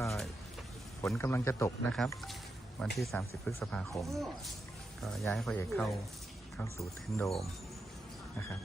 ก็ฝนกำลังจะตกนะครับ วันที่ 30 พฤษภาคม ก็ย้ายพระเอกเข้าเข้าสู่ทึนโดมนะครับ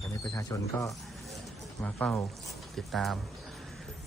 ตอนนี้ประชาชนก็มาเฝ้าติดตาม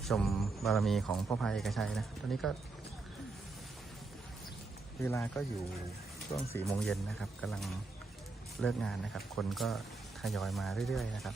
ชมบารมีของพ่อพายเอกชัยนะ ตอนนี้ก็เวลาก็อยู่ช่วงสี่โมงเย็นนะครับกำลังเลิกงานนะครับ คนก็ทยอยมาเรื่อยๆนะครับ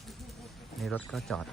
นี่รถก็จอด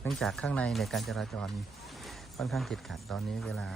เนื่องจากข้างในเนี่ยการจราจร ค่อนข้างติดขัดตอนนี้เวลา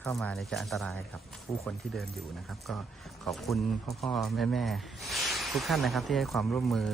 เข้ามาเนี่ยจะอันตรายกับผู้คนที่เดินอยู่นะครับ ก็ขอบคุณพ่อพ่อแม่แม่ทุกท่านนะครับที่ให้ความร่วมมือ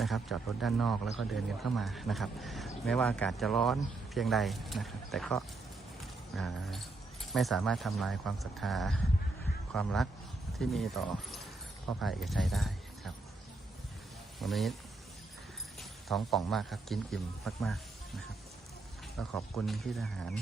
นะครับ จอดรถด้านนอกแล้วก็เดินกันเข้ามานะครับ แม้ว่าอากาศจะร้อนเพียงใดนะครับ แต่ก็ไม่สามารถทำลายความศรัทธาความรักที่มีต่อพ่อพายเอกชัยได้ครับ วันนี้ท้องป่องมากครับกินอิ่มมากๆ ก็ขอบคุณพี่ทหาร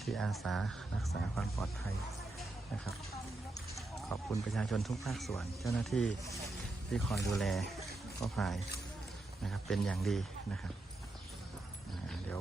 ที่อาสารักษาความปลอดภัยนะครับ ขอบคุณประชาชนทุกภาคส่วน เจ้าหน้าที่ที่คอยดูแลพ่อพายนะครับเป็นอย่างดีนะครับ เดี๋ยว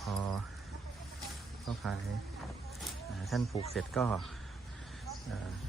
พอพ่อพายท่านผูกเสร็จก็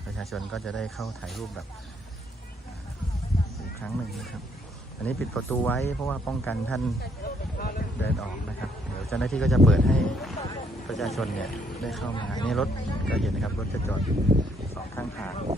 ประชาชนก็จะได้เข้าถ่ายรูปแบบอีกครั้งหนึ่งนะครับ อันนี้ปิดประตูไว้เพราะว่าป้องกันท่านเดินออกนะครับ ดี๋ยวเจ้าหน้าที่ก็จะเปิดให้ประชาชนเนี่ยได้เข้ามานี่รถก็เห็นนะครับรถจะจอดสองข้างทางนะค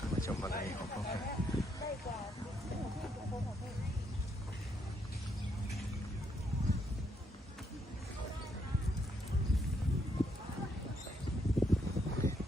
รับมาชมอะไรของพวกเรา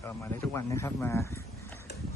ก็มาได้ทุกวันนะครับมา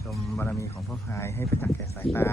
ชมบารมีของพ่อพายให้ประจักษ์แก่สายตา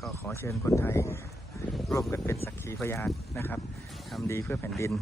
ก็ขอเชิญคนไทย ร่วมกันเป็นสักขีพยานนะครับทำดีเพื่อแผ่นดิน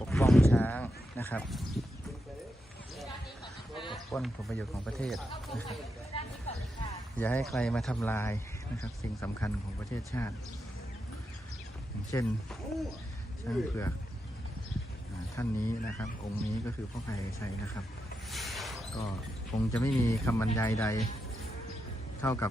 ปกป้องช้างนะครับปกป้องผลประโยชน์ของประเทศนะครับอย่าให้ใครมาทำลายนะครับ สิ่งสำคัญของประเทศชาติ อย่างเช่นช้างเผือกท่านนี้นะครับ องค์นี้ก็คือพ่อพายชัยนะครับ ก็คงจะไม่มีคำบรรยายใด เท่ากับ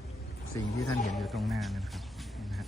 สิ่งที่ท่านเห็นอยู่ตรงหน้านะครับนี่นะฮะ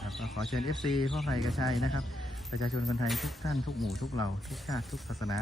ครับ ก็ขอเชิญ FC พ่อไผ่กระชัยนะครับ ประชาชนคนไทยทุกท่านทุกหมู่ทุกเหล่าทุกชาติทุกศาสนา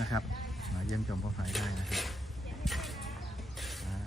นะครับมาเยี่ยมชมพ่อไผ่ได้นะครับ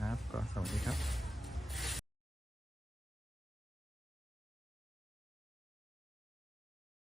ครับก็สวัสดีครับ